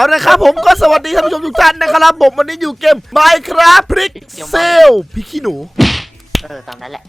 เอาละครับผมก็สวัสดีท่านผู้ชมทุกท่านนะครับผมวันนี้อยู่เกม Minecraft พริกเซลพี่ขี้หนู เออ ตามนั้นแหละ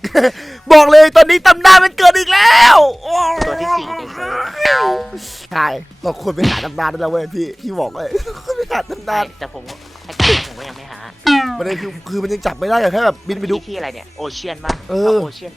บอกเลยตอนนี้ตำนานมันเกิดอีกแล้วโอ้ตัวที่สี่ในเซิร์ฟใช่เราควรไปหาตำนานได้แล้วเว้ยพี่พี่บอกเลยควรไปหาตำนานแต่ผมให้การผมก็ยังไม่หาประเด็นคือคือมันยังจับไม่ได้อะแค่แบบบินไปดูที่ที่อะไรเนี่ยโอเชียนมั้งเออโอเชียน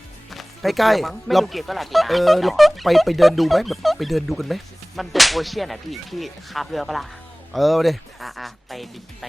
ใกล้ๆไม่เรารู้เกมก็ลาตินาเออเราไปไปเดินดูไหมแบบไปเดินดูกันไหมมันเป็นโอเชียนอะพี่พี่คาบเรือปะล่ะ เออเดอะอะไปบินไป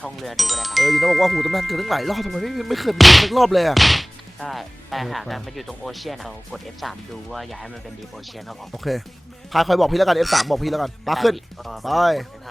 ท่องเรือดูก็ได้ปะเอออยู่นะบอกว่าหูตำนานเกิดตั้งหลายรอบทำไมไม่ไม่เคยไปดูสักรอบเลยอะใช่แต่หาเออกันมันอยู่ตรงโอเชียนเรากด F3 ดูว่าอยากให้มันเป็นดีโอเชียนครับผมโอเคพายคอยบอกพี่แล้วกัน F3 บอกพี่แล้วกันมาขึ้นเออไป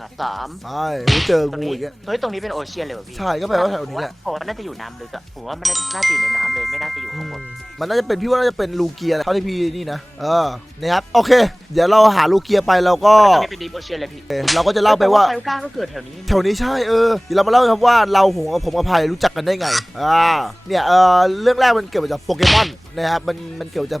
ห้ากับสามไปไม่เจอตรงงูนี้อีกแล้วเฮ้ยตรงนี้เป็นโอเชียนเลยเหรอพี่ใช่ก็แปลว่าแถวนี้แหละผมว่าน่าจะอยู่น้ำลึกอะผมว่ามันน่าจะอยู่ในน้ำเลยไม่น่าจะอยู่อืข้างบมนมันน่าจะเป็นพี่ว่าน่าจะเป็นลูเกียร์เท่าที่พี่นี่นะเออนะครับโอเค เดี๋ยวเราหาลูเกียร์ไปเราก็ตรงนี้เป็นดีโอเชียนเลยพี่เออเราก็จะเล่าไปว่า ไฟก้าก็เกิดแถวนี้แถวนี้ใช่เออเดี๋ยวเรามาเล่าครับว่าเราผมกับผมกับพายรู้จักกันได้ไงอ่าเนี่ยเออเรื่องแรกมันเกิดมาจากโปเกมอนนะครับมันมันเกิดมาจาก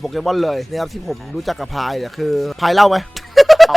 โปเกมอนเลยนะครับที่ผมรู้จักกับพายเนี่ยคือพายเล่าไหมเอา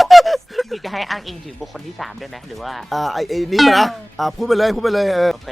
พี่จะให้อ้างอิงถึงบุคคลที่สามด้วยไหมหรือว่า อ่าไอไอนี้มานะอ่าพูดไปเลยพูดไปเลยเออโอเค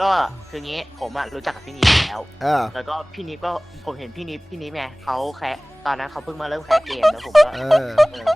ก็คืองี้ผมอะรู้จักกับพี่นิฟอยู่แล้ว เออแล้วก็พี่นิฟก็ผมเห็นพี่นิฟพี่นิฟไงเขาแคสตอนนั้นเขาเพิ่งมาเริ่มแคสเกมแล้วผมก็เออเออ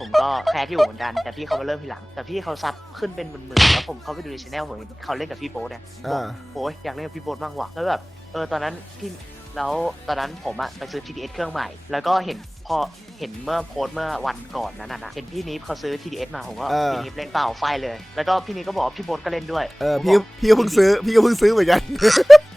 ผมก็แคสที่อยู่เหมือนกัน แต่พี่เขามาเริ่มทีหลัง แต่พี่เขาซับขึ้นเป็นหมื่นๆแล้วผมเข้าไปดูในช anel ผมเห็นเขาเล่นกับพี่โบ๊ทเนี่ยอ่าโอ้ยอยากเล่นกับพี่โบ๊ทบ้างว่ะแล้วแบบเออตอนนั้นพี่แล้วตอนนั้นผมอะไปซื้อ TDS เครื่องใหม่ แล้วก็เห็น พอเห็นเมื่อโพสต์เมื่อวันก่อนนั้นน่ะนะเห็นพี่นิฟเขาซื้อ TDS มาผมก็พี่นิฟเล่นเปล่าไฟเลย แล้วก็พี่นิฟก็บอกว่าพี่โบ๊ทก็เล่นด้วยเออผมพี่บอกพี่ก็เพิ่งซื้อพี่ก็เพิ่งซื้อเหมือนกัน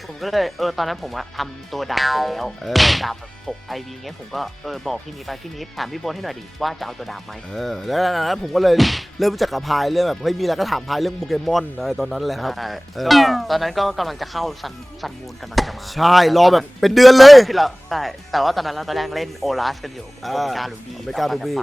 ผมก็เลยเออตอนนั้นผมอะทำตัวดาบไปแล้วเออ ดาบแบบ 6 IV เงี้ยผมก็เออบอกพี่นิฟไปพี่นิฟถามพี่โบ๊ทให้หน่อยดิว่าจะเอาตัวดาบไหมเออแล้วจากนั้นผมก็เลยเริ่มรู้จักกับพายเรื่องแบบเฮ้ยมีอะไรก็ถามพายเรื่องโปเกมอนอะไรตอนนั้นเลยครับ ใช่เออ ก็ตอนนั้นก็กำลังจะเข้าซันซันมูนกำลังจะมาใช่รอแบบเป็นเดือนเลย คือเราใช่แต่ว่าตอนนั้นเราตอนแรกเล่นโอลาสกันอยู่อ่าโอเมก้าลูบี้โอเมก้าลูบี้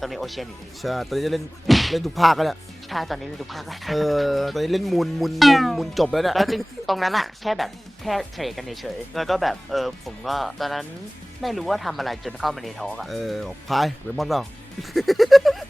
ตอนนี้โอเชียนอยู่ใช่ตอนนี้จะเล่นเล่นทุกภาคกันเนี่ยใช่ตอนนี้เล่นทุกภาคแล้ว เออตอนนี้เล่นมูลมูลมูลมูลจบแล้วเนี่ย แล้วจริงตรงนั้นอะแค่แบบ แค่เทรดกันเฉยๆแล้วก็แบบเออผมก็ตอนนั้นไม่รู้ว่าทำอะไรจนเข้ามาในท้องอะเออบอกพายเวมอนเปล่า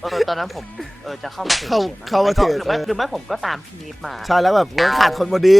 เออตอนนั้นผมเออจะเข้ามาเทรดเข้าฉยๆมั้งเข้ามาเทรดหรือไม่เออ หรือไม่ผมก็ตามพี่นิฟมา ใช่แล้วแบบมันขาดคนพอดี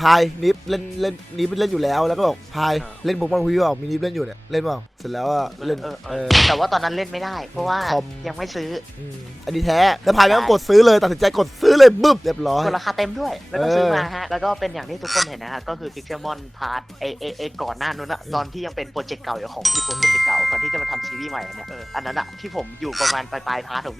พายนิฟเล่นเล่นนิฟเล่นอยู่แล้วแล้วก็บอกพายเล่นโปเกมอนคุยเปล่ามีนิฟเล่นอยู่เนี่ยเล่นเปล่าเสร็จแล้วอะเล่นเออเอเอออ แต่ว่าตอนนั้นเล่นไม่ได้ เพราะว่าคอม ยังไม่ซื้อ อืมอันนี้แท้แล้วพายแม่งก็กดซื้อเลยตัดสินใจกดซื้อเลยบึ้บเรียบร้อย คนราคาเต็มด้วย แล้วก็เออซื้อมาฮะ แล้วก็เป็นอย่างที่ทุกคนเห็นนะฮะ ก็คือ Pixelmon Part เอเอเอก่อนหน้านู้นอะอืมตอนที่ยังเป็นโปรเจกต์เก่าอยู่ของพี่โปรเจกต์เก่าก่อนที่จะมาทำซีรีส์ใหม่อันเนี่ยเอออันนั้นอะที่ผมอยู่ประมาณปลายปลายพาร์ทของ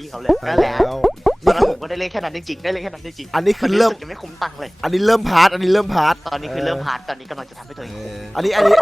พี่เขาเลยนั่นแหละแล้วตอนนี่นั้นคือผมก็ได้เล่นแค่นั้นจริงๆได้เล่นแค่นั้นจริงๆอันนี้คือตเริ่มสึกยังไม่คุ้มตังค์เลย อันนี้เริ่มพาร์ทอันนี้เริ่มพาร์ทตอนนี้คือเริ่มพาร์ทตอนนี้กำลังจะทำให้ตัวเองเอคุ้มออันนี้อันนี้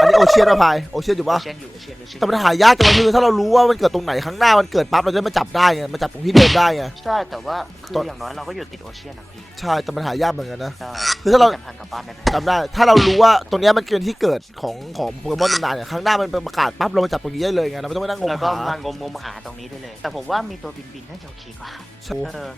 อันนี้โอเชียนป่ะพายโอเชียนอยู่ปะเชียนอยู่เชียนอยู่เชียนอแต่มันยู่หายากจังเลยคือถ้าเรารู้ว่ามันเกิดตรงไหนข้างหน้ามันเกิดปั๊บเราจะได้มาจับได้ไงมาจับตรงที่เดิมได้ไงใช่แต่ว่าคือตอนอย่างน้อยเราก็อยู่ติดโอเชียนอะพี่ใช่แต่มันหายากเหมือนกันนะใช่คือถ้าเราจำทางกลับบ้านได้ไหมจำได้ถ้าเรารู้ว่าตรงเนี้ยมันเกินที่เกิดของของโปเกมอนตำนานเนี่ยข้างหน้ามันเป็นประกาศปั๊บเรามาจับตรงนี้ได้เลยไงเราไม่ต้องไปนั่งงมแล้วก็หามางมงมหาตรงนี้ได้เลย แต่ผมว่ามีตัวบินบินๆน่าจะโอเคกว่าใช่เออ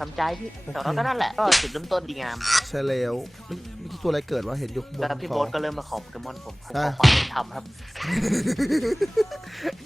ทำใจพี่แต่ว่าก็นั่นแหละก็จุดเริ่มต้นดีงามใช่แล้วไม่ไม่ใช่ตัวอะไรเกิดวะเห็นอยู่ข้างบนแล้วพี่ขอโบ๊ทก็เริ่มมาขอโปเกมอนผมผมอ่าขอความเป็นธรรมครับ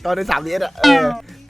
ตอนในสามเอสอะเออ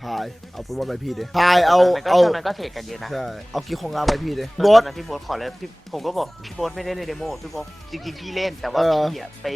พาย เอาโปเกมอนไปพี่ดิพายเอาแล้วก็เอาช่วงนั้นก็เทรดกันเยอะนะใช่เอากิ๊กของงามไปพี่ดิตโบอส นนั้นพี่โบ๊ทขอเลยพี่ผมก็บอกพี่โบ๊ทไม่ได้เล่นเดโมพี่โบ๊ทจริงๆพี่เล่นแต่ว่าเออ พี่อะไป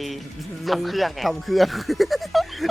ทำเครื่องไงทำเครื่อง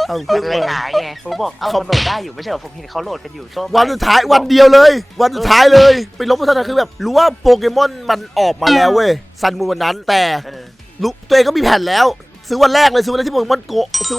ทำเครื่องมันเลยมา หายไงผมบอกเอาเขามันโหลดได้อยู่ไม่ใช่เหรอผมเห็นเขาโหลดกันอยู่ช่วงวันสุดท้ายวันเดียวเลย วันสุดท้ายเลย ไปลบพัฒนาคือแบบรู้ว่าโปเกมอนมันออกมาแล้วเว้ยซันมูนวันนั้นแต่เออรู้ตัวเองก็มีแผ่นแล้ว ซื้อวันแรกเลยซื้อวันแรกที่โปเกมอนโกะซื้อ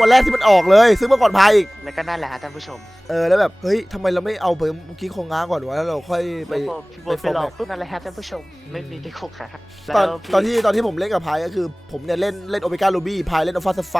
วันแรกที่มันออกเลย ซื้อมาก่อนพายอีกแล้วก็นั่นแหละฮะท่านผู้ชมเออแล้วแบบเฮ้ยทำไมเราไม่เอาไปเมื่อกี้ของง้าก่อนวะแล้วเราค่อยไปแล้วพอพี่โบ๊ทไปไปลองฟอร์แมตปุ๊บนั่นแหละฮะท่านผู้ชมไม่มีที่คุกฮะตอนแล้วพี่ตอนที่ตอนที่ผมเล่นกับพายก็คือผมเนี่ยเล่นเล่นโอเมก้าลูบี้พายเล่นอัลฟาสไฟ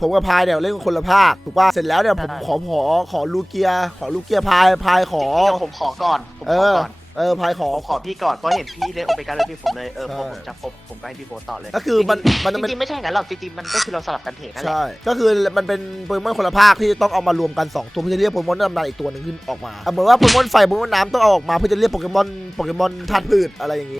ผมกับพายเนี่ยเล่นคนละภาคถูกป่ะเสร็จแล้วเนี่ยผมขอขอขอลูเกียขอลูเกียพายพายขอเดี๋ยวผมขอก่อนผมเอขออก่อน เออพายขอผมขอพี่ก่อนเพราะเห็นพี่เล่นโอเปก้าแล้วพี่ผมเลยเออใช่พอผมจะพบผมก็ให้พี่โบทต่อเลยก็คือมันมันจมันริงๆไม่ใช่อย่างนั้นหรอกจริงๆมันก็คือเราสลับกันเทรดนั่นแหละใช่ก็คือมันเป็นโปเกมอนคนละภาคที่ต้องเอามารวมกัน 2 ตัวเพื่อจะเรียกโปเกมอนตำนานอีกตัวหนึ่งขึ้นออกมาอะเหมือนว่าโปเกมอนไฟโปเกมอนน้ำต้องเอาออกมาเพื่อจะเรียกโปเกมอนโปเกมอนธาตุพืชอะไรอย่างงี้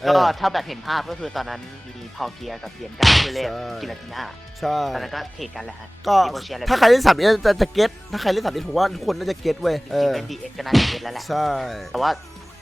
เอก็อ ถ้าแบบเห็นภาพก็คือตอนนั้นมีพาวเกียร์กับเพียนก้าเพื่อเล่นใช่ กิลาติน่าใช่ ตอนนั้นก็เทรดกันแหละฮะก็มีโมเชียร์อะไรถ้าใครเล่นสับนี้จะจะเก็ตถ้าใครเล่นสับนี้ผมว่าทุกคนน่าจะเก็ตเว้ยจเอริงอๆเล่นดีเอสก็น่าจะเก็ตแล้วแหละใช่ แต่ว่า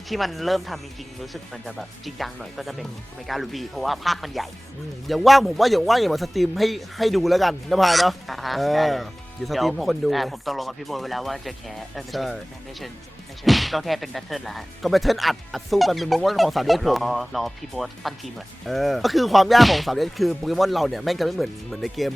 ที่มันเริ่มทำจริงๆรู้สึกมันจะแบบจริงจังหน่อยก็จะเป็นเมกาลูบี้เพราะว่าภาคมันใหญ่ อืมอย่างว่างผมว่าอย่างว่างอย่ามาสตรีมให้ให้ดูแล้วกันนะพายเนาะนะฮะเอได้อเลย อย่าสเดี๋ยตรีวมผให้มคนดูอ่าผมตกลงกับพี่โบยไว้แล้วว่าจะแคร์เออไม่ใช่ใช่ ไม่เชิญไม่เชิญก็แค่เป็นแบทเทิลละฮะก็ไปเทิร์นอัดอัดสู้กันเป็นโปเกมอนของสามเดรผอม รอพี่โบสปั้นทีมก่อนเออ ก็คือความยากของสามเดคือโปเกมอนเราเนี่ยแม่งจะไม่เหมือนเหมือนในเกม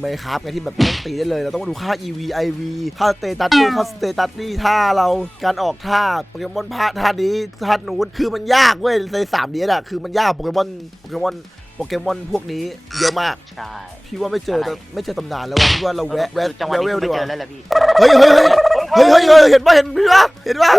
ไมคราฟไงที่แบบต้องตีได้เลย เราต้องมาดูค่า EV IV ค่าสเตตัสนู่นค่าสเตตัสนี่ท่าเราการออกท่าโปเกมอนพาท่านี้ท่านู้นคือมันยากเว้ยในสามเดอะคือมันยากโปเกมอนโปเกมอน โปเกมอนพวกนี้เยอะมาก ใช่ พี่ว่าไม่เจออะไร ไม่เจอตำนานแล้วว่ะพี่ว่าเราแวะแวะคือจังหวะแวะนี้เวลคือดีไม่กเจว่าอแล้วแหละพี่เฮ้ยเฮ้ยเฮ้ยเฮ้ยเฮ้ยเฮ้ยเห็นปะเห็นพี่ปะเห็นปะ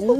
อู้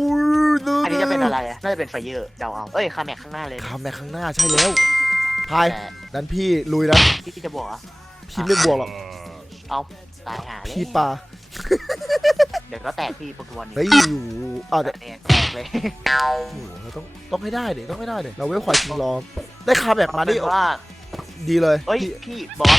ยอันนี้จะเป็นอะไรอะน่าจะเป็นไฟเยอร์เดาเอาเอ้ยคาแม็กข้างหน้าเลยคำแม่ข้างหน้าใช่แล้วพายแต่นั้นพี่ลุยนะพี่จะบอกเหรอพี่ไม่บวกหรอกเอาตายหาเลยพี่ปลา เดี๋ยวก็แตกพี่โปเกมอนเฮ้ยนี่อยู่อ้าวแต่เนี่ยแตกเลยโอ้โหเราต้องต้องให้ได้เด็ต้องให้ได้เด็เราเวลควายชิงรอได้คาแบบมาเอดิเป็นว่าดีเลยเอ้ยพี่พี่บอส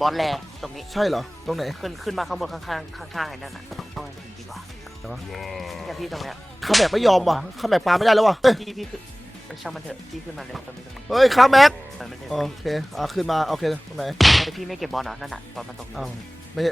บอสแลตรงนี้ใช่เหรอตรงไหนขึ้นขึ้นมาข้างบนข้างข้างข้างข้างๆไอ้นั่นน่ะเอาไปถึงดีกว่าไหนวะเนี่ยพี่ตรงเนี้ยคาแบบไม่ยอมว่ะคาแบบปลาไม่ได้แล้วว่ะเฮ้ยพี่พี่ขึ้นเอ้ยช่างมันเถอะพี่ขึ้นมาเลยตรงนี้ตรงนี้เฮ้ยคาแม็กเออมันเถอะโอเคอะขึ้นมาโอเคตรงไหนไอพี่ไม่เก็บบอลเหรอนั่นน่ะบอลมันตรงนี้อ้าวไม่ใช่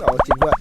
เอาจริงด้วย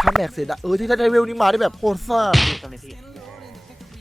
คาแม็กเสียดายเออที่ถ้าได้เวลนี้มาได้แบบโคตรซ่าตรงนี้พี่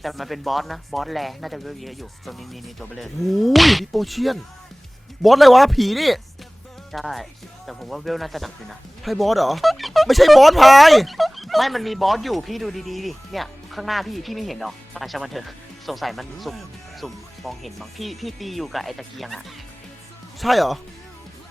แต่มันเป็นบอสนะ บอสแลน่าจะเวลเยอะอยู่ตรงนี้นี่นี่ตัวเบลเลยโอ้ยดิโปเชียน บอสอะไรวะผีนี่ ใช่ แต่ผมว่าเวลน่าจะหนักอยู่นะใช่บอสเหรอ ไม่ใช่บอสพาย ไม่มันมีบอสอยู่พี่ดูดีๆดิ เนี่ยข้างหน้าพี่พี่ไม่เห็นหรออาช่างมันเถอะสงสัยมันสุ่มสุ่มมองเห็นมั้งพี่พี่ตีอยู่กับไอ้ตะเกียงอะ ใช่เหรอ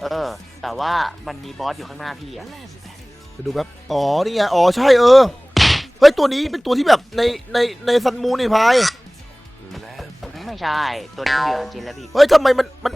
เออ แต่ว่ามันมีบอสอยู่ข้างหน้าพี่อะ ไปดูแป๊บอ๋อ นี่ไง อ๋อ ใช่เออ เฮ้ย ตัวนี้เป็นตัวที่แบบในในในซันมูนนี่พาย ไม่ใช่ ตัวนี้มันเหลือจริงแล้วพี่เฮ้ยทำไมมันมัน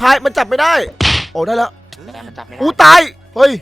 พายมันจับไม่ได้ โอ้ได้แล้วแต่มันจับไม่ได้อู้ตาย เฮ้ย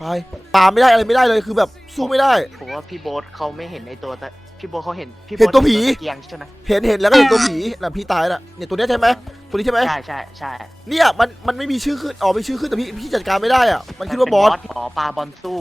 พายปาไม่ได้อะไรไม่ได้เลยคือแบบสู้ไม่ได้ ผมว่าพี่โบ๊ทเขาไม่เห็นในตัวแต่พี่โบ๊ทเขาเห็นพี่เห็นตัวผีเห็นตะเกียงใช่ไหมเห็นเห็นแล้วก็เห็นตัวผีน่ะพี่ตายน่ะเนี่ยตัวเนี้ยใช่ไหมตัวนี้ใช่ไหมใช่ใช่ใช่เนี่ยมันมันไม่มีชื่อขึ้นอ๋อมีชื่อขึ้นแต่พี่พี่จัดการไม่ได้อะมันคิดว่าบอสเป็นอ๋อปลาบอลสู้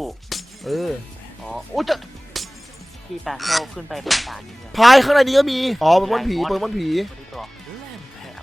เอออ๋ออุ้ยจะพี่ปลาเข้าขึ้นไปบนศาลนี่เนี่ยพายข้างในนี้ก็มีอ๋อโปเกมอนผีโปเกมอนผี ตัวนี้ตัว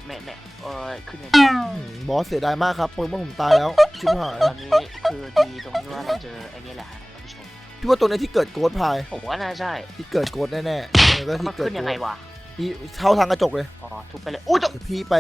แม่แม่ เออขึ้นไงอืมบอสเสียดายมากครับโปเกมอนผมตายแล้ว ชิบหายตอนนี้คือดีตรงที่ว่าเราเจอไอ้นี่แหละฮะท่านผู้ชมพี่ว่าตัวนี้ที่เกิดโกดพายผมว่าน่าใช่ที่เกิดโกดแน่ๆเออก็มันที่เกิดขึ้นยังไงวะพี่เข้าทางกระจกเลยอ๋อทุบไปเลยอุ้ยจะเดี๋ยวพี่ไป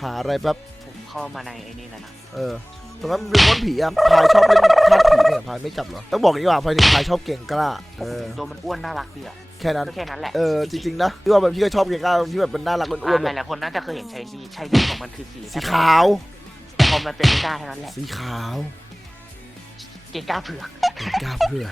หาอะไรแป๊บผมเข้ามาในไอ้นี่แล้วนะเออตรงนั้นเป็นม้อนผีอะพายชอบเล่นธาตุผีเนี่ยพายไม่จับเหรอต้องบอกอย่างนี้ว่าพายพายชอบเก่งกล้าเออตัวมันอ้วนน่ารักดีอะ แค่นั้น ก็แค่นั้นแหละเออจริงๆนะพี่ว่าแบบพี่ก็ชอบเก่งกล้าที่แบบเป็นน่ารักอ้วนๆอ่าแบหบลายๆคนน่าจะเคยเห็นชายดีชายดีของมันคือสีสีขาว แต่พอมันเป็นเมกาเท่านั้นแหละสีขาวเกงก้าเผือกเก่งกล้าเพื่อ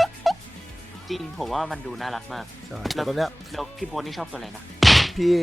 จริงผมว่ามันดูน่ารักมาก ใช่แต่ตอนเนี้ยแล้วพี่โบทนี่ชอบตัวอะไรนะพี่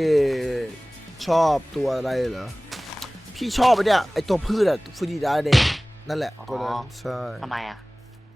ชอบตัวอะไรเหรอพี่ชอบไอ้เนี่ยไอตัวพืชอะฟูจิดาเดะนั่นแหละตัวนั้นใช่ ทำไมอะ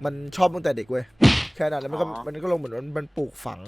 มันชอบตั้งแต่เด็กเว้ยแค่นั้นแล้วมันก็อ๋อ มันก็ลงเหมือนมันมันปลูกฝัง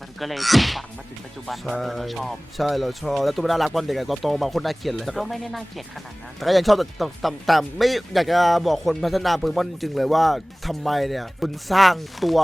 มันก็เลยฝังมาถึงปัจจุบันใช่ ว่าเออเราชอบ ใช่เราชอบแล้วตัวมันน่ารักตอนเด็กอะตอนโตมาคนน่าเกลียดเลยก็ไม่ได้น่าเกลียดขนาดนั้นแต่ก็ยังชอบแต่แต่แต่แต่ไม่อยากจะบอกคนพัฒนาโปเกมอนจริงๆเลยว่าทำไมเนี่ยคุณสร้างตัว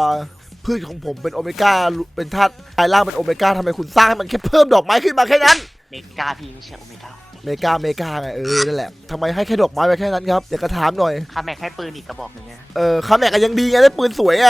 พืชของผมเป็นโอเมก้าเป็นธาตุกายล่างเป็นโอเมก้าทำไมคุณสร้างให้มันแค่เพิ่มดอกไม้ขึ้นมาแค่นั้น เมกาพี่ไม่ใช่โอเมก้าเมกาเมกาไงเออนั่นแหละทำไมให้แค่ดอกไม้ไปแค่นั้นครับอยากจะถามหน่อย คาแม็กให้ปืนอีกกระบอกหนึ่งนะเออคาแม็กก็ยังดีไงได้ปืนสวยไง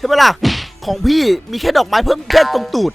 ใช่ไหมล่ะ ของพี่มีแค่ดอกไม้เพิ่มแค่ตรงตูด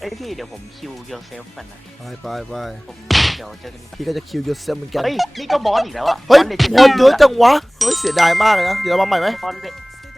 เอ้ยพี่เดี๋ยวผมคิว yourself กันนะ ไปไปไปผมเดี๋ยวเจอกันอีกพี่ก็จะคิวยูเซมเหมือนกัน เฮ้ย นี่ก็บอสอีกแล้วอะเฮ้ย Legendary บอลเยอะจังวะ เฮ้ยเสียดายมากเลยนะ เดี๋ยวเรามาใหม่ไหม บอลเด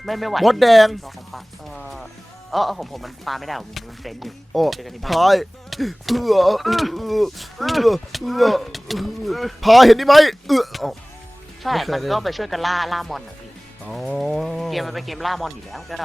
ไม่ไม่ไหวบอสแดงสอของปลาเออเออของผมมันปลาไม่ได้ผมมันเฟรนอยู่โอ้เจอกันที่บ้านพายเอือเอือเอือเอือเอือพายเห็นนี่ไหมเอืออ๋อ ใช่ไม่เคยมันเล่นก็ไปช่วยกันล่าล่ามอนอะพี่ อ๋อเกมมันเป็นเกมล่ามอนอยู่แล้วก็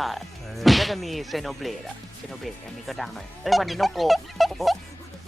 เออมันก็จะมีเซโนเบลดอะเซโนเบลดอันนี้ก็ดังหน่อย เอ้ยวันนี้โนโกะโอ้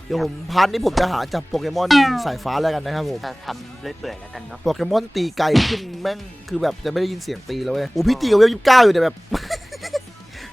เดี๋ยวผมพาร์ทนี้ผมจะหาจับโปเกมอนสายฟ้าแล้วกันนะครับผม จะทำเรื่อยเปื่อยแล้วกันเนาะ โปเกมอนตีไกลขึ้นแม่งคือแบบจะไม่ได้ยินเสียงตีแล้วเว้ยโอ้พี่ตีกับเวลยี่สิบเก้าอยู่แต่แบบ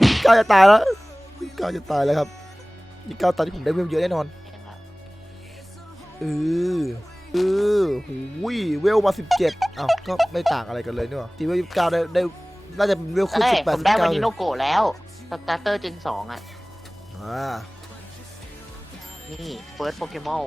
ยี่สิบเก้าจะตายแล้วยี่สิบเก้าจะตายแล้วครับยี่สิบเก้าตอนที่ผมได้เวลเยอะแน่นอนเออ เออหูยเวลมาสิบเจ็ดอ้าวก็ไม่ต่างอะไรกันเลยนี่หว่าตีเวลยี่สิบเก้าได้ได้น่าจะเป็นเวลขึ้นเอ้ยสิบแปผดมสิบได้วัเก้านนี้โนโกะแล้วสตาร์เตอร์เจนสองอะ อ่านี่เฟิร์สโปเกมอล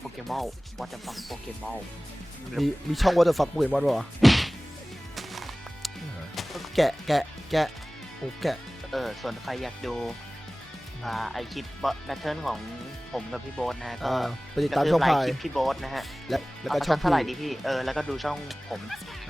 โปเกมอลวอเตอร์ฟังโปเกมอล มีมีช่องวอเตอร์ฟักโปเกมอนป่ะวะแกะแกะแกะโอ้แกะ เออ ส่วนใครอยากดู อ่าไอคลิปแบทเทิลของผมกับพี่โบ๊ทนะฮะก็อ่าไปติดก็ตามคือช่องไลพาค์ยคลิปพี่โบ๊ทนะฮะและแล้วก็เอาช่องเท่าไหร่พี่ดีพี่ เออแล้วก็ดูช่องผม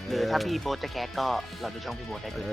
หรือถ้าพี่โบ๊ทจะแคสก็เราดูช่องพี่โบ๊ทได้เอด้วย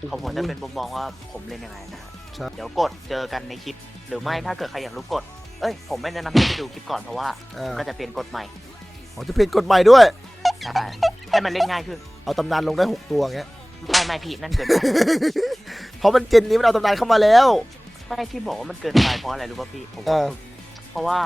อ ของผมจะเป็นมุมมองว่าผมเล่นยังไงนะฮะใช่ เดี๋ยวกดเจอกันในคลิป หรือไม่อืมถ้าเกิดใครอยากรู้กด เอ้ยผมไม่แนะนำให้ไปดูคลิปก่อนเพราะว่าอ่าก็จะเปลี่ยนกฎใหม่อ๋อจะเปลี่ยนกฎใหม่ด้วย ใช่ให้มันเล่นง่ายขึ้นเอาตำนานลงได้หกตัวเงี้ย ไม่ไม่พี่นั่นเกินไปเพราะมันเจนนี้มันเอาตำนานเข้ามาแล้ว ไม่ที่บอกว่ามันเกินไปเพราะอะไรรู้ป่ะพี่ผมเอว่าอเพราะว่า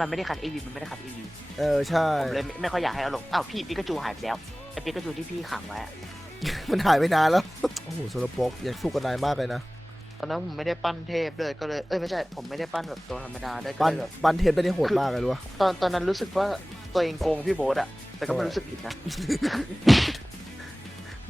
มันไม่ได้คัดเอวีมันไม่ได้คัดเอวีเออใช่ ผมเลยไม่ไม่ค่อยอยากให้เอาลงอ้าวพี่ปิกาจูหายไปแล้วไอปิกาจูที่พี่ขังไว้อะมันหายไปนานแล้ว โอ้โหโซโลโปกอยากสู้กับนายมากเลยนะ ตอนนั้นผมไม่ได้ปั้นเทพเลยก็เลยเอ้ยไม่ใช่ผมไม่ได้ปั้นแบบตัวธรรมดาด้วยก็ปันเลยแบบปันเทนไปนี่โหดมากเลยรู้ปะตอนตอนนั้นรู้สึกว่าตัวเองโกงพี่โบ๊ทอะแต่ก็ไม่รู้สึกผิดนะ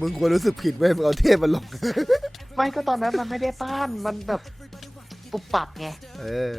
มึงควรรู้สึกผิดเว้ยมึงเอาเทพมันลง ไม่ก็ตอนนั้นมันไม่ได้ปั้นมันแบบ ปุบปับไงเออ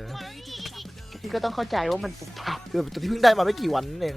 พี่ก็ต้องเข้าใจว่ามันปุบปับคือตัวที่เพิ่งได้มาไม่กี่วันนั่นเอง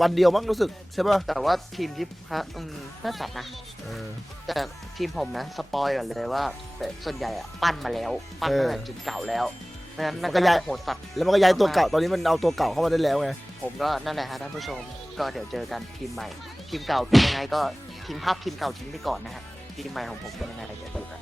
วันเดียวมั้งรู้สึกใช่ป่ะแต่ว่าทีมที่ฮะอืมน่าจัดนะเออ แต่ทีมผมนะสปอยก่อนเลยว่าแต่ส่วนใหญ่อะปั้นมาแล้ว ปั้นเออตั้งแต่จุดเก่าแล้วเพราะฉะนั้นมัมันนก็ก็ย้าย น่าจะโหดสัตว์แล้วมันก็ย้ายตัวเก่าตอนนี้มันเอาตัวเก่าเข้ามาได้แล้วไงผมก็นั่นแหละฮะท่านผู้ชม ก็เดี๋ยวเจอกันทีมใหม่ ทีมเก่าเป็นยังไงก็ทิ้งภาพทีมเก่าทิ้งไปก่อนนะฮะทีมใหม่ของผมเป็นยังไงเดี๋ยวดูกัน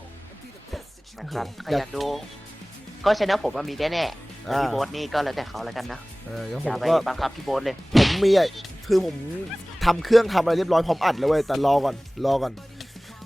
นะครับใครอยากดู ก็ชแนลผมว่ามีแน่ๆแต่อ่าพี่โบ๊ทนี่ก็แล้วแต่เขาแล้วกันนะเอองั้นอผย่ามไปก็บังคับพี่โบ๊ทเลย ผมมีอะคือผมทำเครื่องทำอะไรเรียบร้อยพร้อมอัดแล้วเว้ยแต่รอก่อนรอก่อน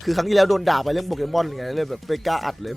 คือครั้งที่แล้วโดนด่าไปเรื่องโปเกมอนไงเลยแบบไม่กล้าอัดเลย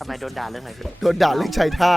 ทำไมโดนด่าเรื่องอะไรพี่โดนด่าเรื่องใช้ท่า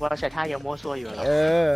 ว่าใช้ท่ายังโม้ซัวอยู่เหรอเออ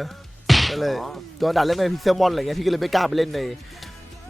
ก็เลย อ๋อโดนด่าเรื่องในพิกเซลมอนอะไรเงี้ยพี่ก็เลยไม่กล้าไปเล่นใน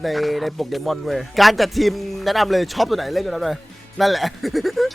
ในในโปเกมอนเว้ยการจัดทีมแนะนำเลยชอบตัวไหนเล่นตัวนั้นเลย นั่นแหละ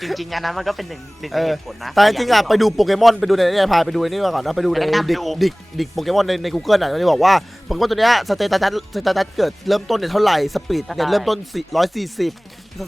จริงๆอันนั้นมันก็เป็นหนึ่งหนึ่งเอในอเหตุผลนะแต่จริงๆอะไปดูโปเกมอนไปดูในนี่พาไปดูในนี่มาก่อนนะไปดูในแนะนำดิกดูดิกดิกโปเกมอนในใน Google อะมันจะบอกว่าโปเกมอนตัวเนี้ยสเตตัสสเตตัสเกิดเริ่มต้นเนี่ยเท่าไหร่สปีดเนี่ยเริ่มต้นร้อยสี่สิบ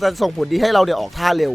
จะส่งผลดีให้เราเนี่ยออกท่าเร็ว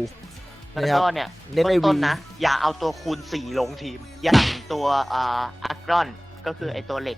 แล้วนะครับก็เนี่ยเน้นไอต้วีนๆนะ อย่าเอาตัวคูณสี่ลงทีม อย่างตัวอ่าอักรอนก็คือไอตัวเหล็ก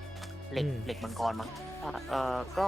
เหล็กเหล็กมังกรมั้งอ่าเออก็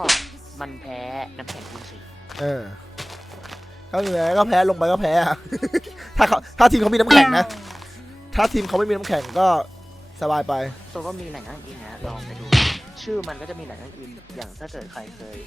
มันแพ้น้ำแข็งคูณสี่เออ ก็คือไงก็แพ้ลงไปก็แพ้อะ ถ้าเขาถ้าทีมเขามีน้ำแข็งนะ ถ้าทีมเขาไม่มีน้ำแข็งก็สบายไป ตัวก็มีแหล่งอ้างอิงนะลองไปดู ชื่อมันก็จะมีแหล่งอ้างอิงอย่างถ้าเกิดใครเคย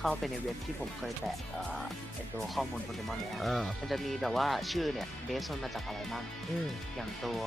เข้าไปในเว็บที่ผมเคยแปะเอ่อเป็นตัวข้อมูลโปเกมอนเนี่ยอ่า มันจะมีแบบว่าชื่อเนี่ยเบสมันมาจากอะไรบ้าง อืมอย่างตัว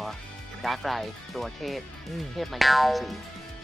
ดาร์กไรตัวเทพ อืม เทพมายาสี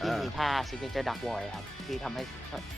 ที่อ่ามี มีท่าซิกเนเจอร์ดักวอยครับ ที่ทำให้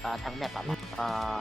อ่าทั้งแมปอะอ่า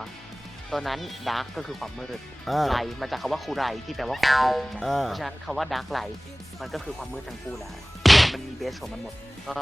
ตัวนั้นดาร์กก็คือความมืดอ่า ไลมาจากคำว่าคูไรที่แปลว่าความมืดเหมือนกันอ่า เพราะฉะนั้นคำว่าดาร์กไลมันก็คือความมืดทั้งคู่แหละทุกอย่างมันมีเบสของมันหมด ก็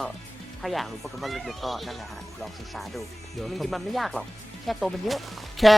ถ้าอยากรู้โปเกมอนลึกๆก็นั่นแหละฮะลองศึกษาดูเดี๋ยวจริงๆมันไม่ยากหรอก แค่ตัวมันเยอะ แค่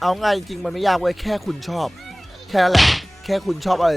เอาง่ายจริงๆมันไม่ยากเว้ยแค่คุณชอบ แค่นั้นแหละ แค่คุณชอบอะไร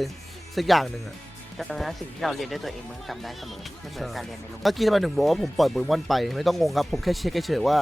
สักอย่างหนึ่งอะ แต่นั้นสิ่งที่เราเรียนด้วยตัวเองมันจำได้เสมอไม่เหมือนการเรียนในโรงเรียนเมื่อกี้ทำไมถึงบอกว่าผมปล่อยโปเกมอนไปไม่ต้องงงครับ ผมแค่เช็คเฉยๆว่า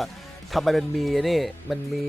ทำไมมันมีนี่มันมี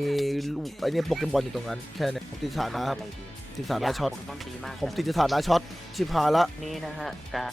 รูปไอ้นี่โปเกมอนอยู่ตรงนั้นแค่นี้ผมติดสถานะครับทำอะไรดีติดสถานะช็อตโปเกมอนดีมากผมติดสถานะช็อตชิพาละ นี่นะฮะกะ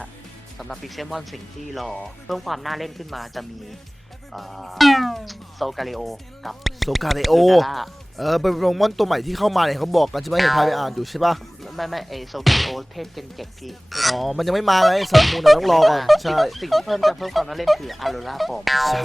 สำหรับพิกเซมอนสิ่งที่รอเพิ่มความน่าเล่นขึ้นมาจะมีโซกาเลโอ กับโซกาเรโอ ลูกาล่า เออเป็นโปเกมอนตัวใหม่ที่เข้ามาเนี่ยเขาบอกกันใช่ไหมเห็นพายไปอ่านอยู่ใช่ป่ะ ไม่ไม่ไอโซกาเลโอเทพเจนเจ็ดพี่อ๋อ มันยังไม่มาไงซัมมูนอะต้องรอก่อนใช่สิ่งที่เพิ่มจะเพิ่มความน่าเล่นคืออารูราฟอร์มใช่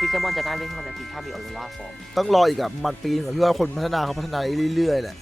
พิกเซมอนจะน่าเล่นขึ้นมาในทีถ้ามีอารูราฟอร์มต้องรออีกอะประมันปีหนึงอะพี่ว่าคนพัฒนาเขาพัฒนาเรื่อยๆแหละ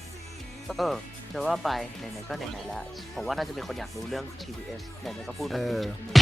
เออจะว่าไปไหนๆก็ไหนๆแล้วผมว่าน่าจะมีคนอยากรู้เรื่อง TBS ไหนๆก็พูดมาถึงจุดนี้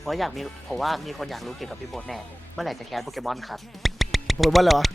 เพราะอยากมีผมว่ามีคนอยากรู้เกี่ยวกับพี่โบทแน่เมื่อไหร่จะแคสโปเกมอนครับโปเกมอนอะไรวะ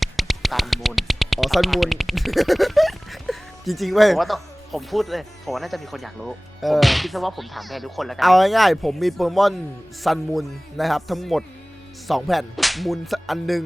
ตันมูลอ๋อซันมูนจริงๆเว้ยผมว่าต้อง ผมพูดเลย ผมว่าน่าจะมีคนอยากรู้ เอผมอ คิดซะว่าผมถามแทนทุกคนแล้วกัน เอาง่ายๆผมมีโปเกมอนซันมูนนะครับ ทั้งหมด 2 แผ่นมูนอันหนึง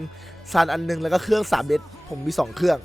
ซันอันหนึง แล้วก็เครื่อง3เด็ดผมมี 2 เครื่อง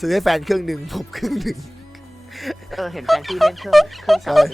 ซื้อให้แฟนเครื่องหนึ่งผมเครื่องหนึ่ง เออ เห็นแฟนที่เล่นเครื่องเครื่องสามเออ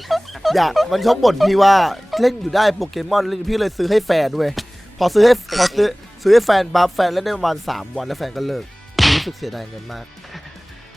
อยากมันชอบบ่นพี่ว่าเล่นอยู่ได้โปเกมอนเล่นพี่เลยซื้อให้แฟนด้วยพอซื้อให้พอซื้อซื้อให้แฟนบัฟแฟนเล่นได้ประมาณ 3 วันแล้วแฟนก็เลิกสึกเสียดายเงินมาก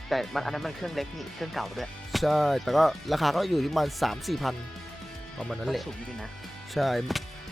แต่มันอันนั้นมันเครื่องเล็กนี่ เครื่องเก่าด้วย ใช่ แต่ก็ราคาก็อยู่ที่ประมาณสามสี่พันประมาณนั้นก็แหละสูงดีนะใช่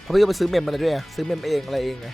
เพราะพี่ก็ไปซื้อเมมมาเลยด้วยไงซื้อเมมเองอะไรเองไง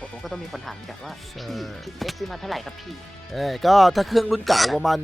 ผมก็ต้องมีคนถามแบบว่าใช่พี่ TDS ซื้อมาเท่าไหร่ครับพี่เออก็ถ้าเครื่องรุ่นเก่าประมาณ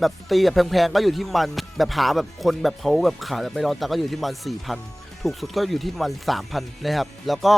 แบบตีแบบแพงๆก็อยู่ที่ประมันแบบหาแบบคนแบบเขาแบบขายแบบไม่ร้อนตังก็อยู่ที่ประมันสี่พันถูกสุดก็อยู่ที่ประมันสามพันนะครับ แล้วก็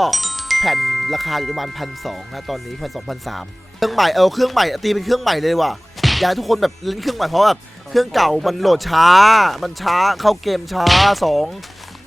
แผ่นราคาอยู่ประมาณพันสองนะตอนนี้พันสองพันสามเครื่องใหม่เออเครื่องใหม่ตีเป็นเครื่องใหม่เลยว่ะ อยากให้ทุกคนแบบเล่นเครื่องใหม่เพราะแบบเครื่องเก่ามันโหลดช้า มันช้าเข้าเกมช้าสอง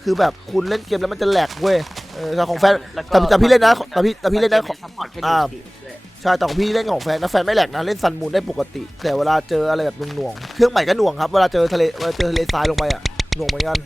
คือแบบคุณเล่นเกมแล้วมันจะแหลกเว้ยเออแต่ของแฟนล้วก็แต่แต่พี่เล่นนะแต่พี่แต่พี่เล่นนะซัพพอร์ตแค่อ่าดีด้วยใช่แต่ของพี่เล่นของแฟนนะแฟนไม่แหลกนะเล่นซันมูนได้ปกติ แต่เวลาเจออะไรแบบหน่วงๆเครื่องใหม่ก็หน่วงครับเวลาเจอทะเลเวลาเจอทะเลทรายลงไปอะหน่วงเหมือนกัน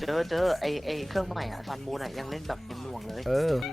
เจอเจอไอไอเครื่องใหม่อะซันมูนอะยังเล่นแบบยังหน่วงเลยเออม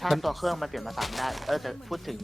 ถ้ามันตัวเครื่องมันเปลี่ยนมาสามได้ เออแต่พูดถึง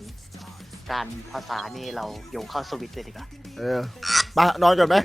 การภาษานี่เราโยงเข้าสวิตช์เลยดีกว่าเออมานอนก่อนไหม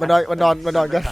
มานอนมานอนมานอนกัน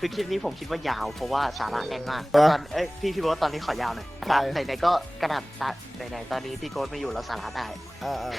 คือคลิปนี้ผมคิดว่ายาวเพราะว่าสาระแน่นมากอะตอนเอ้ยพี่พี่โบ๊ทตอนนี้ขอยาวหน่อยได้ไหนๆก็กระดาษตาไหนๆตอนนี้พี่โก๊ตไม่อยู่แล้วสาระได้อ่าอ่า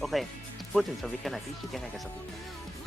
โอเค พูดถึงสวิตช์กันหน่อยพี่คิดยังไงกับสวิตช์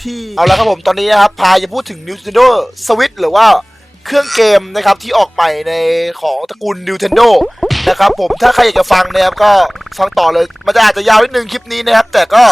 พี่เอาละครับผมตอนนี้นะครับ พาจะพูดถึง Nintendo Switch หรือว่าเครื่องเกมนะครับที่ออกใหม่ในของตระกูล Nintendo นะครับผมถ้าใครอยากจะฟังนะครับก็ฟังต่อเลย มันจะอาจจะยาวนิดนึงคลิปนี้นะครับ แต่ก็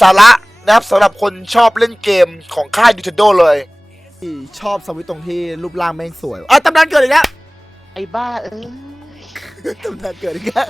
สาระนะครับสำหรับคนชอบเล่นเกมของค่าย Nintendo เลยชอบสวิตตรงที่รูปร่างแม่งสวยอะตำนานเกิดอีกแล้ว ไอ้บ้าเอ้ยตำนานเกิดอีกแล้ว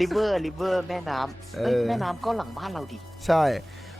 ริเวอร์ริเวอร์แม่น้ำเออเอ้ยแม่น้ำก็หลังบ้านเราดิใช่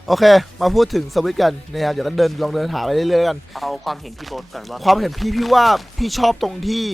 โอเค มาพูดถึงสวิตช์กันนะครับเดี๋ยวก็เดินลองเดินหาไปเรื่อยๆกัน เอาความเห็นพี่โบ๊ทก่อนว่าความเห็นพี่พี่ว่าพี่ชอบตรงที่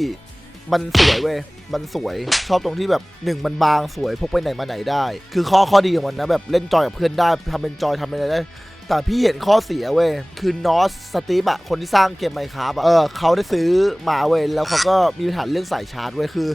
มันสวยเว้ย มันสวย ชอบตรงที่แบบหนึ่งมันบางสวยพกไปไหนมาไหนได้ คือข้อข้อดีของมันนะแบบเล่นจอยกับเพื่อนได้ทำเป็นจอยทำเป็นอะไรได้แต่พี่เห็นข้อเสียเว้ย คือนอสสตีฟอะคนที่สร้างเกมไมค์ครับอะเออเขาได้ซื้อมาเว้ย แล้วเขาก็มีปัญหาเรื่องสายชาร์จเว้ย คือ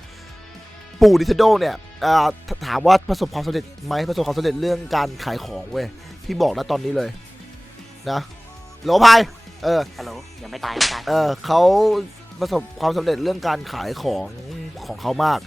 ปู่ดิเทโดเนี่ยอ่าถถามว่าประสบความสำเร็จไหมประสบความสำเร็จเรื่องการขายของเว้ย พี่บอกนะตอนนี้เลย นะโหลพายเออฮัลโหลยังไม่ตายไม่ตาย เออเขา ประสบความสำเร็จเรื่องการขายของของเขามาก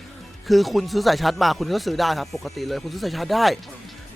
คือคุณซื้อสายชาร์จมาคุณก็ซื้อได้ครับ ปกติเลยคุณซื้อสายชาร์จได้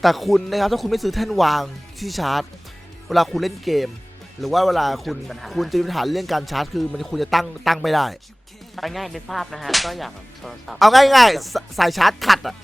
แต่คุณนะครับถ้าคุณไม่ซื้อแท่นวางที่ชาร์จ เวลาคุณเล่นเกม หรือว่าเวลาคุณคุณจะมีปัญหาเรื่องการชาร์จ คือมันคุณจะตั้งตั้งไม่ได้เอาง่ายๆนึกภาพนะฮะก็อย่างโทรศัพท์เอาง่ายๆสสายชาร์จขัดอะ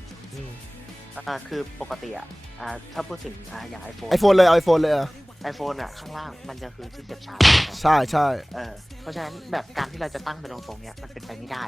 อ่าคือปกติอะอ่าถ้าพูดถึงอ่าอย่างไอโฟนไอโฟนเลยเอาไอโฟนเลย อะไอโฟนอะข้างล่างมันจะคือที่เสียบชาร์จใช่ใช่เออเพราะฉะนั้นแบบการที่เราจะตั้งไปตรงๆเนี้ยมันเป็นไปไม่ได้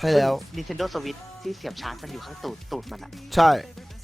ใช่แล้ว ซึ่ง Nintendo Switch ที่เสียบชาร์จมันอยู่ข้างตูดตูดมันอะใช่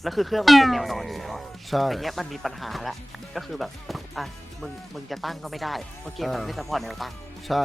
แล้วคือเครื่องมันเป็นแนวนอนอยู่แล้วอะใช่อันเนี้ยมันมีปัญหาละก็คือแบบอะมึงมึงจะตั้งก็ไม่ได้เพราะเกมมันอ่าไม่ซัพพอร์ตแนวตั้งใช่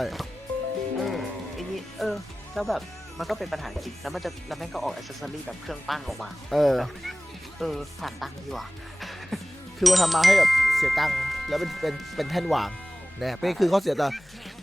เออไอ้นี่เออแล้วแบบมันก็เป็นปัญหาจริงแล้วมันจะแล้วแม่งก็ออกอ c เซสซอรี่แบบเครื่องตั้งออกมา เออ เออผ่านตั้งดีกว่า คือมันทำมาให้แบบ เสียตังค์แล้วเป็นเป็นเป็นแท่นวางนะครับนี่คือข้อเสียแต่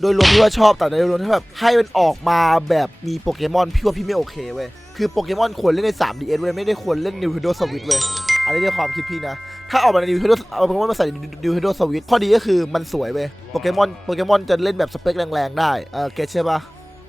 โดยรวมพี่ว่าชอบแต่โดยรวมที่แบบให้มันออกมาแบบมีโปเกมอนพี่ว่าพี่ไม่โอเคเว้ยคือโปเกมอนควรเล่นใน 3DS เว้ยไม่ได้ควรเล่น Nintendo Switch เว้ยอันนี้ในความคิดพี่นะ ถ้าออกมาใน Nintendo เอาโปเกมอนมาใส่ใน Nintendo Switch ข้อดีก็คือมันสวยเว้ยโปเกมอนโปเกมอนจะเล่นแบบสเปคแรงๆได้เออเก็ตใช่ปะ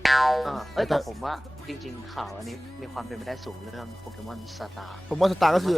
เออเอ้ยแต่ผมว่าจริงๆข่าวอันนี้มีความเป็นไปได้สูงเรื่องโปเกมอนสตาร์ผมว่าสตาร์ก็คือ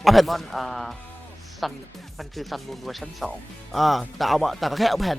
โปเอาเกแผ่นมอนอ่า ซันมันคือซันมูนเวอร์ชันสองอ่า แต่เอามาแต่ก็แค่เอาแผ่น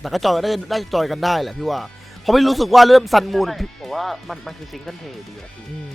แต่ก็จอยได้ได้จอยกันได้แหละพี่ว่าเพราะไม่รู้สึกว่าเริ่มซันมูนผมว่ามันมันคือซิงเกิลเทดีอะพี่อืม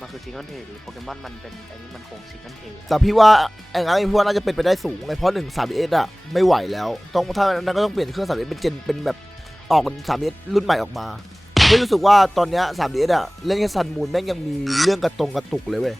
มันคือซิงเกิลเทดีโปเกมอนมันเป็นอันนี้มันคงซิงเกิลเทแต่พี่ว่าไอ้งั้นพี่ว่าน่าจะเป็นไปได้สูงไงเพราะหนึ่งสามเอสอะไม่ไหวแล้ว ต้องถ้านั้นก็ต้องเปลี่ยนเครื่องสามเอสเป็นเจนเป็นแบบออกสามเอสรุ่นใหม่ออกมาไม่รู้สึกว่าตอนเนี้ยสามเอสอะเล่นแค่ซันมูนแม่งยังมีเรื่องกระตรงกระตุกเลยเว้ย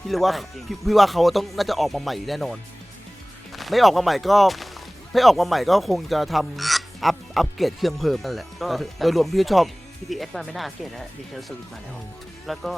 พี่เลยว่าพี่พี่ว่าเขาต้องน่าจะออกมาใหม่แน่นอน ไม่ออกมาใหม่ก็ ไม่ออกมาใหม่ก็คงจะทำอัพอัพเกรดเครื่องเพิ่มนั่นแหละแต่ถึงโดยรวมพี่ชอบพีดีเอสมันไม่น่าอัปเกรดนะดีเทลสวิตมาแล้ว แล้วก็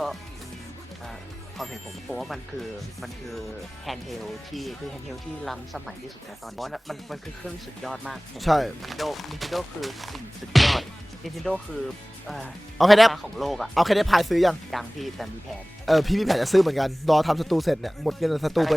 อ่าความเห็นผมผมว่ามันคือมันคือแฮนด์เฮลที่คือแฮนด์เฮลที่ล้ำสมัยที่สุดในตอนนี้เพราะว่ามันมันคือเครื่องที่สุดยอดมาก ใช่ Nintendo Nintendo คือสิ่งสุดยอด Nintendo คือ เอ่อเอาแค่นี้ราของโลกอะเอาแค่นี้พายซื้อยังยังพี่แต่มีแผน เออพี่มีแผนจะซื้อเหมือนกันรอทำสตูเสร็จเนี่ยหมดเงินสตูไป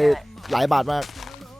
หลายบาทมาก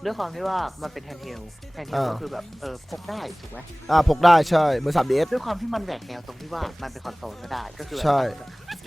ด้วยความที่ว่ามันเป็นแฮนด์เฮลแฮนด์เฮลอ่า ก็คือแบบเออพกได้ถูกไหมอ่าพกได้ใช่เหมือน 3DS ด้วยความที่มันแหวกแนวตรงที่ว่ามันเป็นคอนโซลก็ได้ก็คือแบบใช่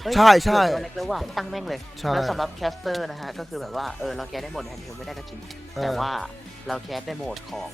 เฮ้ยใช่ใช่เกิดตัวเล็กแล้วว่าตั้งแม่งเลยใช่แล้วสำหรับแคสเตอร์นะฮะก็คือแบบว่าเออเราแคสได้โหมดแฮนด์เฮลไม่ได้ก็จริงเออแต่ว่าเราแคสได้โหมดของ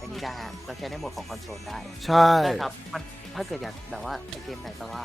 อันนี้ได้ฮะเราแคสได้โหมดของคอนโซลได้ ใช่ ใช่ครับ มัน ถ้าเกิดอยากแบบว่าไอเกมไหนแต่ว่า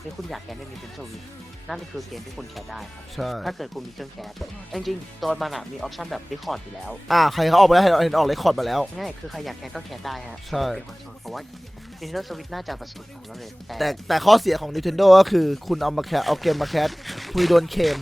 เฮ้ยคุณอยากแคสใน Nintendo Switch นั่นคือเกมที่คุณแคสได้ครับ ใช่ ถ้าเกิดคุณมีเครื่องแคสจริงๆตัวมันอะมีออปชั่นแบบรีคอร์ดอยู่แล้ว อ่าใครเขาออกมาแล้วเห็นเห็นออกเรคคอร์ดมาแล้ว ง่ายคือใครอยากแคสก็แคสได้ฮะใช่ เป็นคอนโซลเพราะว่า Nintendo Switch น่าจะประสบความสำเร็จแต่แต่แต่ข้อเสียของ Nintendo ก็คือคุณเอามาแคสเอาเกมมาแคสคุณโดนเคม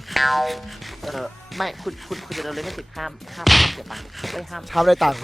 เออไม่คุณคุณคุณจะโดนเลยไม่ติดห้ามห้ามห้ามเสียตังค์ไม่ห้ามทำได้ตังค์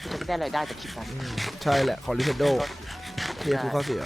คุณจะไม่ได้รายได้จากคลิปนั้นอืมใช่แหละของ Nintendo นี่คือข้อเสีย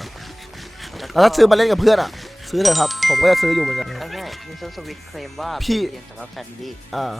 แล้วแล้วถ้าซื้อมาเล่นกับเพื่อนอะ ซื้อเถอะครับ ผมก็จะซื้ออยู่เหมือนกันเอาง่ายๆ Nintendo Switch เคลมว่าพี่ เป็นเกมสำหรับ Family อ่า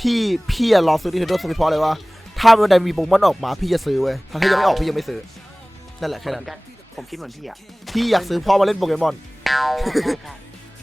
พี่พี่อะรอซื้อ Nintendo Switch เพราะอะไรวะถ้าวันใดมีโปเกมอนออกมาพี่จะซื้อเว้ยถ้ายังไม่ออกพี่ยังไม่ซื้อ นั่นแหละแค่เหมืนั้อนนกัน ผมคิดเหมือนพี่อะพี่อยากซื้อเพราะมาเล่นโปเกมอนใช่ใช่ใช่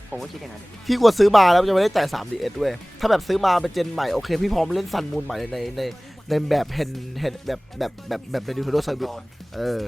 ผมก็คิดอย่างนั้นพี่กลัวซื้อมาแล้วมันจะไม่ได้แต่ 3DS เว้ยถ้าแบบซื้อมาเป็นเจนใหม่โอเค พี่พร้อมเล่นซันมูนใหม่ในใน ในแบบเห็นเห็นแบบแบบแบบแบบแบบใน Nintendo Switch เออ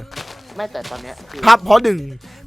ไม่แต่ตอนเนี้ยคือภาพเพราะหนึ่ง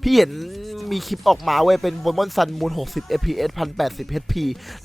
พี่เห็นมีคลิปออกมาเว้ยเป็นโปเกมอนซันมูน60 fps 1080 hp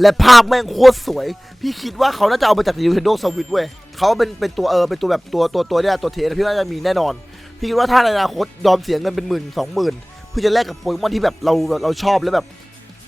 และภาพแม่งโคตรสวย พี่คิดว่าเขาน่าจะเอามาจาก Nintendo Switch เว้ยเขาเป็นเป็นตัวเออเป็นตัวแบบตัวตัวตัวเนี่ยตัวเทพี่ว่าน่าจะมีแน่นอน พี่คิดว่าถ้าในอนาคตยอมเสียเงินเป็นหมื่นสองหมื่นเพื่อจะแลกกับโปเกมอนที่แบบเราเราชอบแล้วแบบ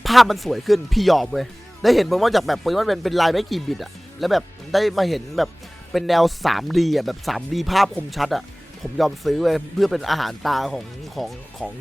ภาพมันสวยขึ้นพี่ยอมเว้ยได้เห็นโปเกมอนจากแบบโปเกมอนเป็นเป็นลายไม่กี่บิตอะแล้วแบบได้มาเห็นแบบ เป็นแนว 3D อะแบบ 3D ภาพคมชัดอะผมยอมซื้อเว้ยเพื่อเป็นอาหารตาของของของ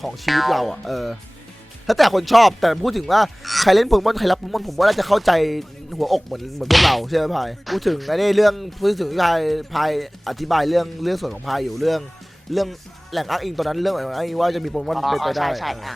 ของชีวิตเราอะเออแล้วแต่คนชอบแต่พูดถึงว่าใครเล่นโปเกมอนใครรักโปเกมอนผมว่าน่าจะเข้าใจหัวอกเหมือนเหมือนพวกเราใช่ไหมพายพูดถึงไอ้นี่เรื่องพูดถึงพายพายอธิบายเรื่องเรื่องส่วนของพายอยู่เรื่อง เรื่องแหล่งอ้างอิงตอนนั้นเรื่องอะไรอ้างอิงว่าจะมีโปเกมอนอ๋อเป็นไปได้ใช่ใช่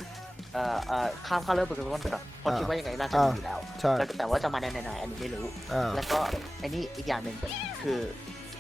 อะเอ่อเอ่อข้ามข้ามเรื่องโปเกมอนไปก่อนเพราะอ่าคิดว่ายังไงน่าจะมีอยู่แล้วใช่แล้วแต่ว่าจะมาในไหนๆอันนี้ไม่รู้ อ่าแล้วก็ไอ้นี่อีกอย่างหนึ่งคือ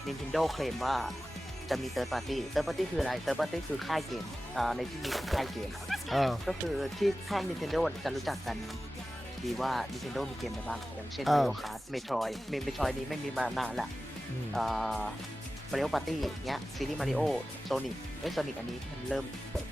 Nintendo เคลมว่าจะมี third party third party คืออะไร third party คือค่ายเกมอ่าในที่นี้คือค่ายเกม อ่าก็คือที่ถ้า Nintendo จะรู้จักกันดีว่า Nintendo มีเกมอะไรบ้าง อย่างเช่นอ้าว Mario Kart Metroid เมน Metroid นี้ไม่มีมานานละอืมเอ่อ Mario Party เงี้ยซีรีส์ Mario Sonic เอ้ย Sonic อันนี้มันเริ่ม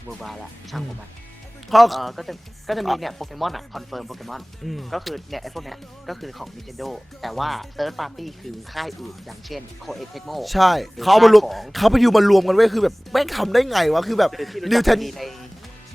เวอร์บาแล้วช่างของมันเพราะเอ่อก็จะก็จะมีเนี่ยโปเกมอนอะคอนเฟิร์มโปเกมอนอืมก็คือเนี่ยไอ้พวกเนี้ยก็คือของ Nintendo แต่ว่า Third Party คือค่ายอื่นอย่างเช่น Koei Tecmo ใช่ เขาเอามารวมของเขาไปอยู่มารวมกันเว้ยคือแบบแม่งทำได้ไงวะคือแบบ หรือที่รู้ New จักกัน Ten- ดีใน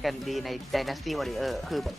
กันดีใน Dynasty Warrior คือแบบ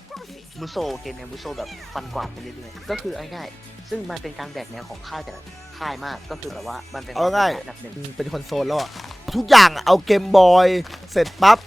มุโซเกมในมุโซแบบฟันกวาดไปเรื่อยๆก็คือเอาง่ายๆซึ่งมันเป็นการแบกแนวของค่ายแต่ละค่ายมากก็คือแบบว่ามันเป็นเอาง่าย อันดับหนึ่ง อืมเป็นคอนโซลแล้วอะ ทุกอย่างอะเอาเกมบอย เสร็จปั๊บ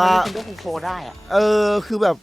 มาคุณก็คงโชว์ได้อะเออคือแบบ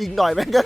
อีกหน่อยแม่งก็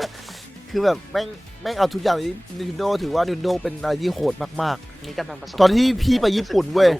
คือแบบแม่งแม่งเอาทุกอย่างที่ Nintendo ถือว่า Nintendo เป็นอะไรที่โหดมาก นี่กำลังประสบตอนที่พี่ไปญี่ปุ่นเว้ย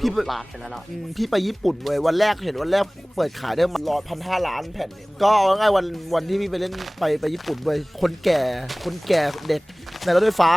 พี่พี่ไปล้านไปแล้วเหรอๆอืมพี่ไปญี่ปุ่นเว้ยวันแรกเห็นวันแรกเปิดขายได้มาร้อยพันห้าล้านแผ่นเนี่ยก็เอาง่ายๆวันวันที่พี่ไปเล่นไปไปญี่ปุ่นเว้ยคนแก่ คนแก่เด็กในรถไฟฟ้า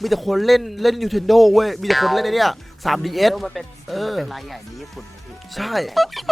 มีแต่คนเล่นเล่น Nintendo เว้ยมีแต่คนเล่นไอ้เนี่ย 3DS มันเป็นเออมันเป็นรายใหญ่ในญี่ปุ่นนะพี่ใช่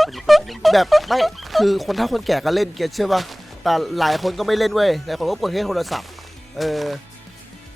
คนญี่ปุ่นจะเล่นเยอะแบบไม่คือคนถ้าคนแก่ก็เล่นเก็ตใช่ป่ะแต่หลายคนก็ไม่เล่นเว้ยหลายคนก็กดแค่โทรศัพท์ เออ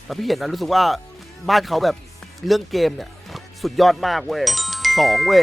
แต่พี่เห็นนะรู้สึกว่าบ้านเขาแบบเรื่องเกมเนี่ย สุดยอดมากเว้ยสองเว้ย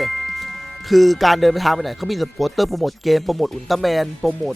คือการเดินไปทางไปไหนเขามีสปอร์เตอร์โปรโมทเกมโปรโมทอุลตร้าแมนโปรโมท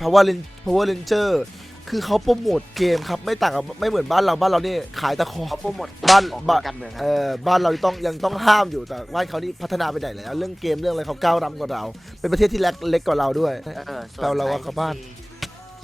พาวเวอร์เลนพาวเวอร์เลนเจอร์ คือเขาโปรโมทเกมครับไม่ต่างกับไม่เหมือนบ้านเราบ้านเรานี่ขายตะคอเขาโปรโมทบ้านของบ้านการเมืองคเอรับอบ้านเราต้องยังต้องห้ามอยู่แต่บ้านเขานี่พัฒนาไปไหนแล้ว เรื่องเกมเรื่องอะไรเขาก้าวล้ำกว่าเรา เป็นประเทศที่เล็กเล็กกว่าเราด้วย เออส่วนเราเราใคว่าเขาบ้านที่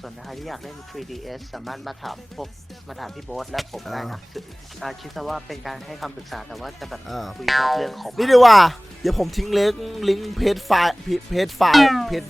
ส่วนใครที่อยากเล่น 3DS สามารถมาถามพวกมาถามพี่โบ๊ทและผมได้นะคืออ่าคิดซะว่าเป็นการให้คำปรึกษาแต่ว่าจะแบบอ่า คุยเรื่องของนี่ดีกว่า เดี๋ยวผมทิ้งลิงก์ลิงก์เพจไฟล์เพจไฟล์เพจ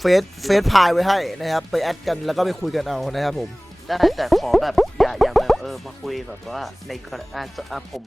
เฟซเฟซพายไว้ให้นะครับ ไปแอดกันแล้วก็ไปคุยกันเอานะครับผม ได้แต่ขอแบบอย่าอย่าแบบเออมาคุยแบบว่าในกรณีอ่าอ่าผม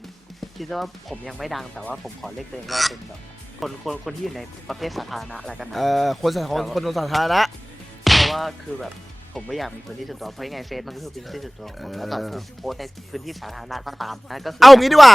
คิดซะว่าผมยังไม่ดังแต่ว่าผมขอเรียกตัวเองว่าเป็นแบบคนคนคนที่อยู่ในประเภทสาธารณะแล้วกันนะ เอ่อ คนสาคนคนสาธารณะ เพราะว่าคือแบบผมไม่อยากมีพื้นที่ส่วนตัวเพราะยังไงเฟซมันก็คือพื้นที่ส่วนตัวของผมเออแล้วตอนผมโพสต์ในพื้นที่สาธารณะก็ตามนั่นก็คืเอางี้ดีกว่า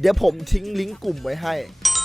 เดี๋ยวผมทิ้งลิงก์กลุ่มไว้ให้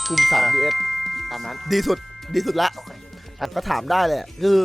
กลุ่ม 3DS ตามนั้น ดีสุด ดีสุดละ โอเค ก็ถามได้แหละ คือ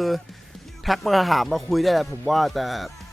ทักมาถามมาคุยได้แหละผมว่าแต่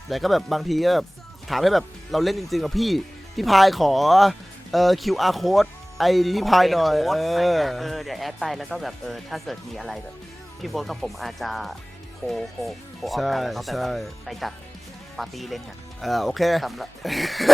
แต่ก็แบบบางทีก็แบบถามให้แบบเราเล่นจริงๆกับพี่พี่พายขอเอ่อ QR code ไอดีพี่พายหน่อยโค้ดเอไปอนะเออเดี๋ยวแอดไปแล้วก็แบบเออถ้าเกิดมีอะไรแบบพี่โบ๊ทกับผมอาจจะโคโคโคออกใช่กันแล้วก็แบบใช่ไปจัดปาร์ตี้เล่นกันเออโอเคสำหรับ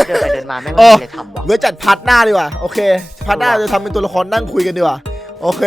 เดินไปเดินมาไม่เอมีออะไรทำวะเว้ยจัดพาร์ทหน้าดีกว่าโอเคพาร์ทหน้าเออว่ะจะทำเป็นตัวละครนั่งคุยกันดีกว่าโอเค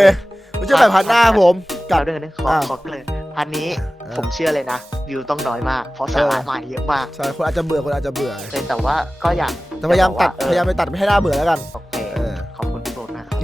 ไม่ใช่แบบพาร์ทหน้าผม กัเราบเดินขออ่า ขอเลยอันนี้เออผมเชื่อเลยนะ วิวต้องน้อยมาก เพราะสาระเออใหม่เยอะมากใช่คนอาจจะเบื่อคนอาจจะเบื่อแต่ว่าก็อยากแต่พยายามตัด จะบอกว่าเออพยายามไปตัดไม่ให้หน้าเบื่อแล้วกันโอเค เออ ขอบคุณพี่โบ๊ทมากครับ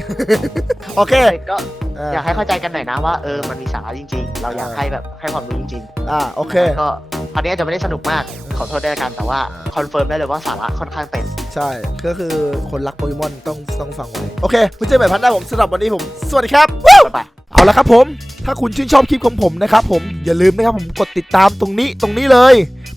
โอเคก็เอออยากให้เข้าใจกันหน่อยนะว่าเออมันมีสาระจริง ๆ เราอยากเออให้แบบให้ความรู้จริงอ่า โอๆเคแล้วก็อันนี้อาจจะไม่ได้สนุกมากขอโทษด้วยละกันแต่ว่าอ่าคอนเฟิร์มได้เลยว่าสาระค่อนข้างเต็ม ใช่ ก็คือคนรักโปเกมอนต้องต้องฟังไว้ โอเคไว้เจอกันใหม่พันหน้าผมสำหรับวันนี้ผม สวัสดีครับบ๊ายบายเอาละครับผม ถ้าคุณชื่นชอบคลิปของผมนะครับผม อย่าลืมนะครับผมกดติดตามตรงนี้ตรงนี้เลย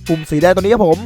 ปุ่มสีแดงตรงนี้ครับผม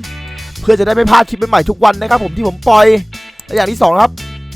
เพื่อจะได้ไม่พลาดคลิปใหม่ๆทุกวันนะครับผมที่ผมปล่อยและอย่างที่สองครับ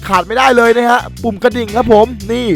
ขาดไม่ได้เลยนะฮะ ปุ่มกระดิ่งครับผม นี่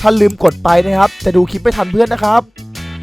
ถ้าลืมกดไปนะครับ จะดูคลิปไม่ทันเพื่อนนะครับ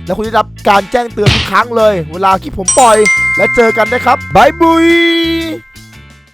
แล้วคุณจะได้รับการแจ้งเตือนทุกครั้งเลย เวลาคลิปผมปล่อย และเจอกันนะครับบายบุย